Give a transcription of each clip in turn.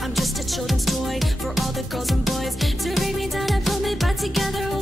I'm just a children's toy for all the girls and boys to bring me down and pull me back together.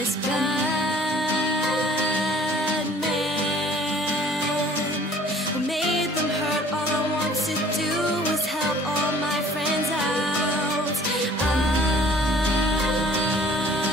this bad man who made them hurt. All I want to do was help all my friends out.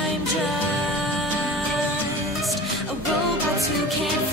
I'm just a robot who can't.